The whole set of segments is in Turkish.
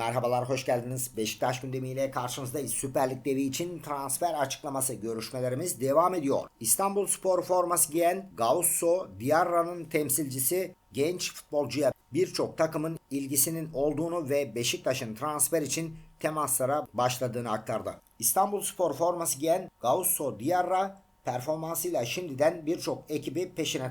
Merhabalar, hoş geldiniz. Beşiktaş gündemiyle karşınızdayız. Süper Lig devi için transfer açıklaması görüşmelerimiz devam ediyor. İstanbul Spor forması giyen Gausso Diarra'nın temsilcisi genç futbolcuya birçok takımın ilgisinin olduğunu ve Beşiktaş'ın transfer için temaslara başladığını aktardı. İstanbul Spor forması giyen Gausso Diarra performansıyla şimdiden birçok ekibi peşine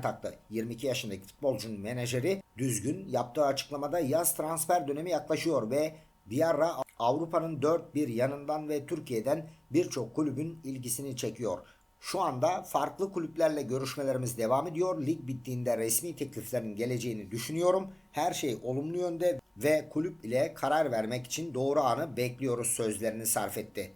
taktı. 22 yaşındaki futbolcunun menajeri Düzgün yaptığı açıklamada yaz transfer dönemi yaklaşıyor ve Diarra Avrupa'nın dört bir yanından ve Türkiye'den birçok kulübün ilgisini çekiyor. Şu anda farklı kulüplerle görüşmelerimiz devam ediyor. Lig bittiğinde resmi tekliflerin geleceğini düşünüyorum. Her şey olumlu yönde ve kulüp ile karar vermek için doğru anı bekliyoruz sözlerini sarf etti.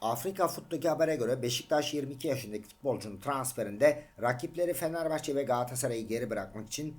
Afrika Fut'taki habere göre Beşiktaş 22 yaşındaki futbolcunun transferinde rakipleri Fenerbahçe ve Galatasaray'ı geri bırakmak için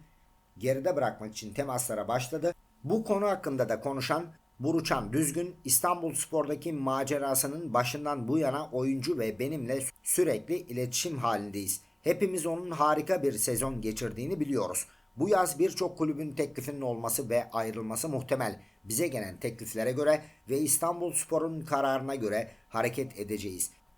geride bırakmak için temaslara başladı. Bu konu hakkında da konuşan Buruçan Düzgün İstanbul Spor'daki macerasının başından bu yana oyuncu ve benimle sürekli iletişim halindeyiz. Hepimiz onun harika bir sezon geçirdiğini biliyoruz. Bu yaz birçok kulübün teklifinin olması ve ayrılması muhtemel. Bize gelen tekliflere göre ve İstanbul Spor'un kararına göre hareket edeceğiz.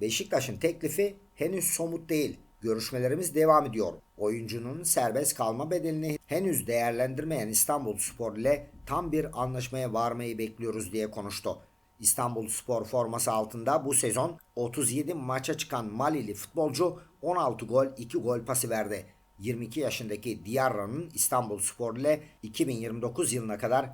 Beşiktaş'ın teklifi henüz somut değil. Görüşmelerimiz devam ediyor. Oyuncunun serbest kalma bedelini henüz değerlendirmeyen İstanbul Spor ile tam bir anlaşmaya varmayı bekliyoruz diye konuştu. İstanbul Spor forması altında bu sezon 37 maça çıkan Malili futbolcu 16 gol 2 gol pası verdi. 22 yaşındaki Diarra'nın İstanbul Spor ile 2029 yılına kadar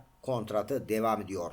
kontratı devam ediyor.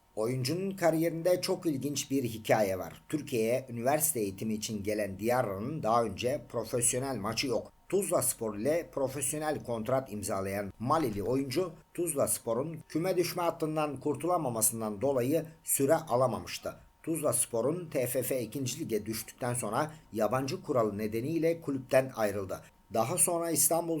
Oyuncunun kariyerinde çok ilginç bir hikaye var. Türkiye'ye üniversite eğitimi için gelen Diarra'nın daha önce profesyonel maçı yok. Tuzla Spor ile profesyonel kontrat imzalayan Malili oyuncu Tuzla Spor'un küme düşme hattından kurtulamamasından dolayı süre alamamıştı. Tuzla Spor'un TFF 2. Lig'e düştükten sonra yabancı kuralı nedeniyle kulüpten ayrıldı. Daha sonra İstanbul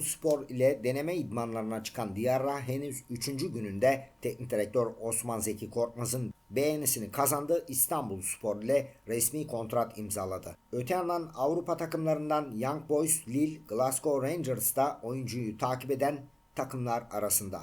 Spor ile deneme idmanlarına çıkan Diarra henüz 3. gününde teknik direktör Osman Zeki Korkmaz'ın beğenisini kazandı. İstanbul Spor ile resmi kontrat imzaladı. Öte yandan Avrupa takımlarından Young Boys, Lille, Glasgow Rangers da oyuncuyu takip eden takımlar arasında.